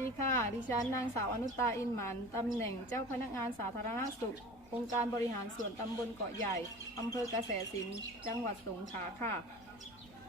ดีค่ะ ดิฉันนางสาวอนุตาอินหมัน ตำแหน่งเจ้าพนักงานสาธารณสุข องค์การบริหารส่วนตำบลเกาะใหญ่ อำเภอกระแสสินธุ์จังหวัดสงขลาค่ะ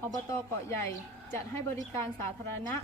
อบตเกาะใหญ่จัดให้บริการสาธารณะ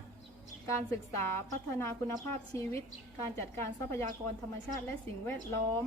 การศึกษา พัฒนาคุณภาพชีวิต การจัดการทรัพยากรธรรมชาติและสิ่งแวดล้อม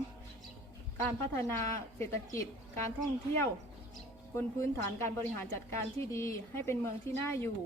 การพัฒนาเศรษฐกิจ การท่องเที่ยว บนพื้นฐานการบริหารจัดการที่ดี ให้เป็นเมืองที่น่าอยู่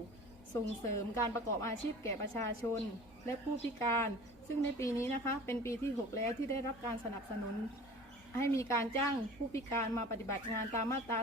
ส่งเสริมการประกอบอาชีพแก่ประชาชน และผู้พิการ ซึ่งในปีนี้นะคะ เป็นปีที่ 6 แล้วที่ได้รับการสนับสนุน ให้มีการจ้างผู้พิการมาปฏิบัติงานตามมาตรา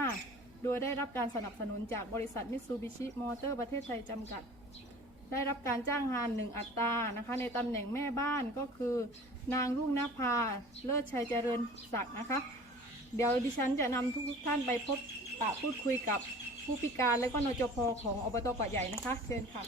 35 โดยได้รับการสนับสนุนจากบริษัทมิตซูบิชิมอเตอร์ประเทศไทยจำกัด ได้รับการจ้างงานหนึ่งอัตรานะคะ ในตำแหน่งแม่บ้านก็คือ นางรุ่งนภาเลิศชัยเจริญศักดิ์นะคะ เดี๋ยวดิฉันจะนำทุกท่านไปพบปะพูดคุยกับผู้พิการและก็นจพของอบตเกาะใหญ่นะคะ เชิญค่ะ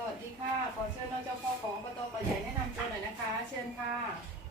สวัสดีค่ะ ขอเชิญนจพของอบตเกาะใหญ่แนะนำตัวหน่อยนะคะ เชิญค่ะ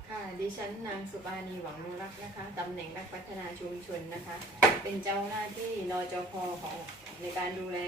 ค่ะดิฉันนางสุปานีหวังนุรักษ์นะคะตำแหน่งนักพัฒนาชุมชนนะคะ เป็นเจ้าหน้าที่นจพของในการดูแล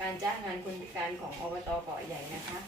การจ้างงานคนพิการของอบตเกาะใหญ่นะคะ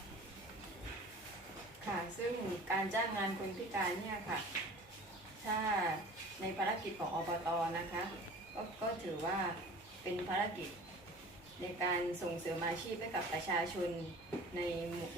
ค่ะซึ่งการจ้างงานคนพิการเนี่ยค่ะ ถ้าในภารกิจของอบตนะคะก็ก็ถือว่าเป็นภารกิจในการส่งเสริมอาชีพให้กับประชาชนใน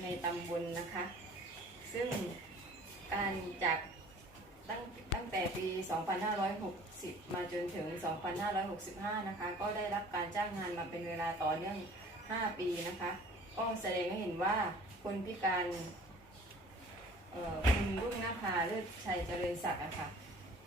ในตำบลนะคะ ซึ่งการจากตั้งตั้งแต่ ปี 2560 มาจนถึง 2565 นะคะ ก็ได้รับการจ้างงานมาเป็นเวลาต่อเนื่อง 5 ปีนะคะ ก็แสดงให้เห็นว่าคนพิการคุณรุ่งนภาเลิศชัยเจริญศักดิ์อะค่ะ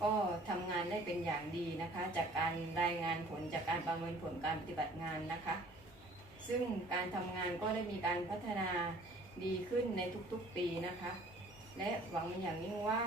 ก็ทำงานได้เป็นอย่างดีนะคะ จากการรายงานผลจากการประเมินผลการปฏิบัติงานนะคะ ซึ่งการทำงานก็ได้มีการพัฒนาดีขึ้นในทุกๆปีนะคะ และหวังอย่างยิ่งว่า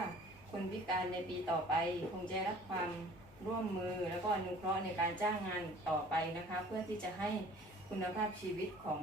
คนพิการในปีต่อไป คงจะได้รับความร่วมมือแล้วก็อนุเคราะห์ในการจ้างงานต่อไปนะคะ เพื่อที่จะให้คุณภาพชีวิตของ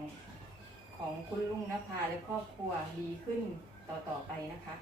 ของคุณลุงนภาและครอบครัวดีขึ้นต่อต่อๆไปนะคะ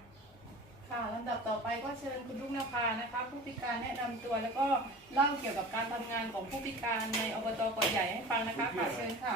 ค่ะลำดับต่อไปก็เชิญคุณลุงนภานะคะ ผู้พิการแนะนำตัวแล้วก็เล่าเกี่ยวกับการทำงานของผู้พิการในอบตเกาะใหญ่ให้ฟังนะคะค่ะเชิญค่ะ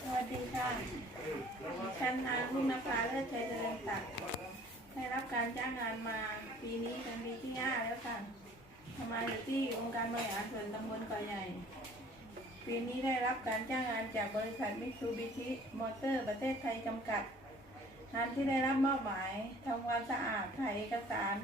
สวัสดีค่ะฉันนางรุ่งนภาเลิศชัยเจริญศักดิ์ ได้รับการจ้างงานมาปีนี้เป็นปีที่ห้าแล้วค่ะทำงานอยู่ที่องค์การบริหารส่วนตำบลเก่อใหญ่ ปีนี้ได้รับการจ้างงานจากบริษัทมิตซูบิชิมอเตอร์ ประเทศไทยจำกัด งานที่ได้รับมอบหมายทำความสะอาดถ่ายเอกสาร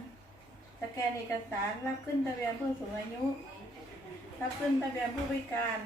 สแกนเอกสารรับขึ้นทะเบียนผู้สูงอายุ รับขึ้นทะเบียนผู้พิการ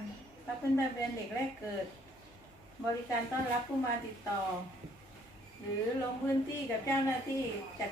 รับขึ้นทะเบียนเด็กแรกเกิด บริการต้อนรับผู้มาติดต่อ หรือลงพื้นที่กับเจ้าหน้าที่จัด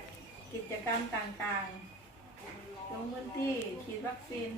กิจกรรมต่างๆ ลงพื้นที่ฉีดวัคซีน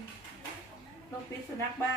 โรคพิษสุนัขบ้า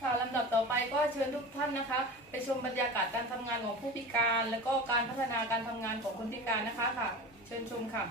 ค่ะลำดับต่อไปก็เชิญทุกท่านนะคะ ไปชมบรรยากาศการทำงานของผู้พิการ แล้วก็การพัฒนาการทำงานของคนพิการนะคะค่ะ เชิญชมค่ะ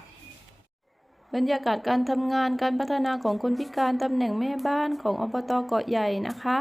บรรยากาศการทำงานการพัฒนาของคนพิการตำแหน่งแม่บ้านของอบตเกาะใหญ่นะคะ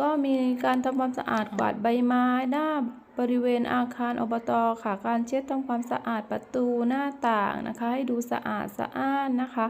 ก็มีการทำความสะอาดกวาดใบไม้หน้าบริเวณอาคารอบตค่ะ การเช็ดทำความสะอาดประตูหน้าต่างนะคะ ให้ดูสะอาดสะอ้านนะคะ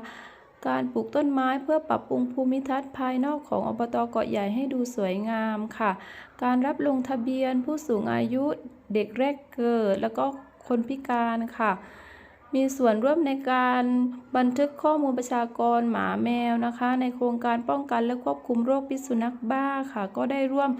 การปลูกต้นไม้เพื่อปรับปรุงภูมิทัศน์ภายนอกของอบตเกาะใหญ่ให้ดูสวยงามค่ะ การรับลงทะเบียนผู้สูงอายุเด็กแรกเกิด แล้วก็คนพิการค่ะ มีส่วนร่วมในการบันทึกข้อมูลประชากรหมาแมวนะคะ ในโครงการป้องกันและควบคุมโรคพิษสุนัขบ้าค่ะ ก็ได้ร่วม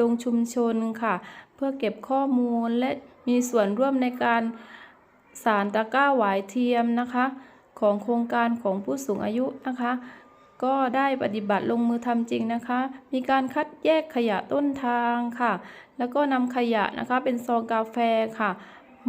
ลงชุมชนค่ะ เพื่อเก็บข้อมูลและมีส่วนร่วมในการสารตะก้าหวายเทียมนะคะ ของโครงการของผู้สูงอายุนะคะ ก็ได้ปฏิบัติลงมือทำจริงนะคะ มีการคัดแยกขยะต้นทางค่ะ แล้วก็นำขยะนะคะเป็นซองกาแฟค่ะ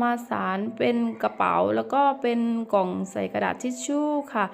มาสารเป็นกระเป๋าแล้วก็เป็นกล่องใส่กระดาษทิชชู่ค่ะ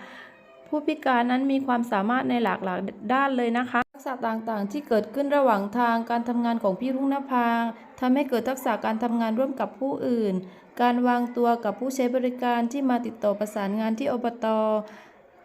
ผู้พิการนั้นมีความสามารถในหลากหลายด้านเลยนะคะ ทักษะต่างๆ ที่เกิดขึ้นระหว่างทางการทำงานของพี่รุ่งนภาทำให้เกิดทักษะการทำงานร่วมกับผู้อื่น การวางตัวกับผู้ใช้บริการที่มาติดต่อประสานงานที่อบต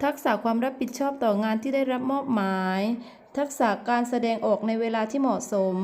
ทักษะความรับผิดชอบต่องานที่ได้รับมอบหมาย ทักษะการแสดงออกในเวลาที่เหมาะสม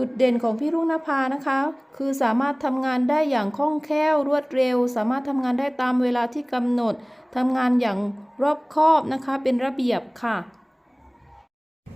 จุดเด่นของพี่รุ่งนภานะคะ คือสามารถทำงานได้อย่างคล่องแคล่วรวดเร็ว สามารถทำงานได้ตามเวลาที่กำหนดทำงานอย่างรอบคอบนะคะ เป็นระเบียบค่ะ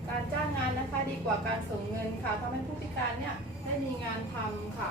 การจ้างงานนะคะดีกว่าการส่งเงินค่ะทำให้ผู้พิการเนี่ยได้มีงานทำค่ะ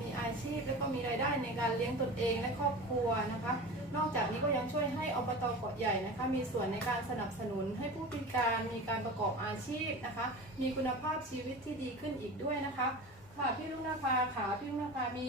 มีอาชีพแล้วก็มีรายได้ในการเลี้ยงตนเองและครอบครัวนะคะ นอกจากนี้ก็ยังช่วยให้อบตเกาะใหญ่นะคะ มีส่วนในการสนับสนุนให้ผู้พิการมีการประกอบอาชีพนะคะ มีคุณภาพชีวิตที่ดีขึ้นอีกด้วยนะคะ ค่ะพี่ลุงนภาค่ะพี่ลุงนภามี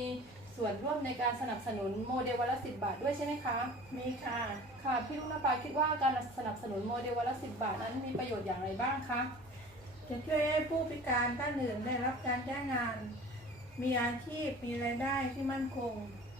ส่วนร่วมในการสนับสนุนโมเดลวันละสิบบาทด้วยใช่ไหมคะ มีค่ะ ค่ะพี่ลุงนภาคิดว่าการสนับสนุนโมเดลวันละสิบบาทนั้นมีประโยชน์อย่างไรบ้างคะจะช่วยให้ผู้พิการท่านอื่นได้รับการจ้างงาน มีอาชีพมีรายได้ที่มั่นคง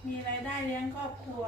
มีรายได้เลี้ยงครอบครัว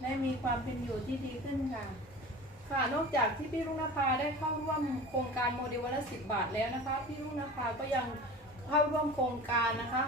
และมีความเป็นอยู่ที่ดีขึ้นค่ะ ค่ะ นอกจากที่พี่ลุงนภาได้เข้าร่วมโครงการโมเดลวันละสิบบาทแล้วนะคะ พี่ลุงนภาก็ยังเข้าร่วมโครงการนะคะ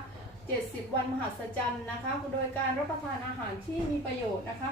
70 วันมหัศจรรย์นะคะ โดยการรับประทานอาหารที่มีประโยชน์นะคะ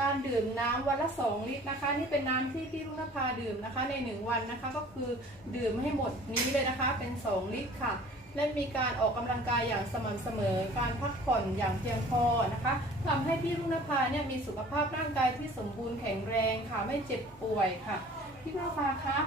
การดื่มน้ำวันละ 2 ลิตรนะคะ นี่เป็นน้ำที่พี่ลุงนภาดื่มนะคะใน 1 วันนะคะ ก็คือดื่มให้หมดนี้เลยนะคะ เป็น 2 ลิตรค่ะ และมีการออกกำลังกายอย่างสม่ำเสมอ การพักผ่อนอย่างเพียงพอนะคะทำให้พี่ลุงนภาเนี่ยมีสุขภาพร่างกายที่สมบูรณ์แข็งแรงค่ะไม่เจ็บป่วยค่ะพี่ลุงนภาคะ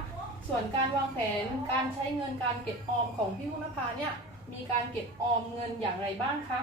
ส่วนการวางแผนการใช้เงินการเก็บออมของพี่ลุงนภาเนี่ยมีการเก็บออมเงินอย่างไรบ้างคะ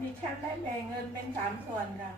ดิฉันได้แบ่งเงินเป็นสามส่วนค่ะ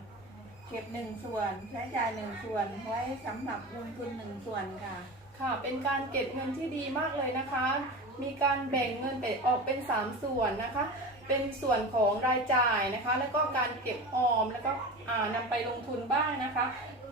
เก็บหนึ่งส่วนใช้จ่ายหนึ่งส่วนไว้สำหรับลงทุนหนึ่งส่วนค่ะ ค่ะ เป็นการเก็บเงินที่ดีมากเลยนะคะ มีการแบ่งเงินแต่ออกเป็น 3 ส่วนนะคะ เป็นส่วนของรายจ่ายนะคะ แล้วก็การเก็บออมแล้วก็อ่านำไปลงทุนบ้างนะคะ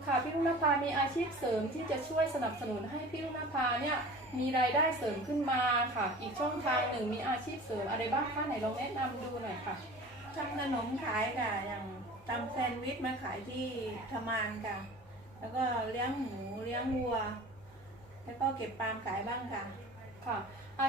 ค่ะพี่ลุงนภามีอาชีพเสริมที่จะช่วยสนับสนุนให้พี่ลุงนภาเนี่ยมีรายได้เสริมขึ้นมาค่ะ อีกช่องทางหนึ่งมีอาชีพเสริมอะไรบ้างคะไหนลองแนะนำดูหน่อยค่ะทำขนมขายค่ะอย่างตำแซนด์วิชมาขายที่ทมานค่ะ แล้วก็เลี้ยงหมูเลี้ยงวัว แล้วก็เก็บปาล์มขายบ้างค่ะ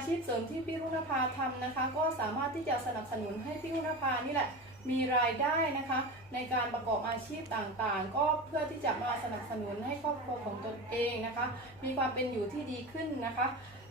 ชีพเสริมที่พี่รุ่งนภาทำนะคะ ก็สามารถที่จะสนับสนุนให้พี่รุ่งนภานี่แหละมีรายได้นะคะ ในการประกอบอาชีพต่างๆ ก็เพื่อที่จะมาสนับสนุนให้ครอบครัวของตนเองนะคะ มีความเป็นอยู่ที่ดีขึ้นนะคะ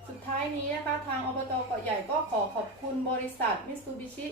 สุดท้ายนี้นะคะ ทางอบตเกาะใหญ่ก็ขอขอบคุณบริษัทมิตซูบิชิ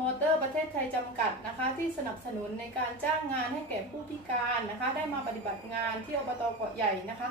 มอเตอร์ประเทศไทยจำกัดนะคะ ที่สนับสนุนในการจ้างงานให้แก่ผู้พิการนะคะ ได้มาปฏิบัติงานที่อบตเกาะใหญ่นะคะ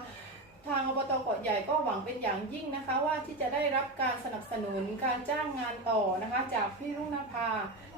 ทางอบตเกาะใหญ่ก็หวังเป็นอย่างยิ่งนะคะ ว่าที่จะได้รับการสนับสนุนการจ้างงานต่อนะคะ จากพี่รุ่งนภา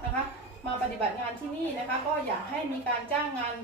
นะคะ มาปฏิบัติงานที่นี่นะคะ ก็อยากให้มีการจ้างงาน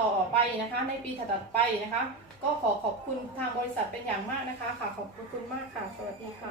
ต่อไปนะคะ ในปีถัดไปนะคะ ก็ขอขอบคุณทางบริษัทเป็นอย่างมากนะคะค่ะขอบคุณมากค่ะ สวัสดีค่ะ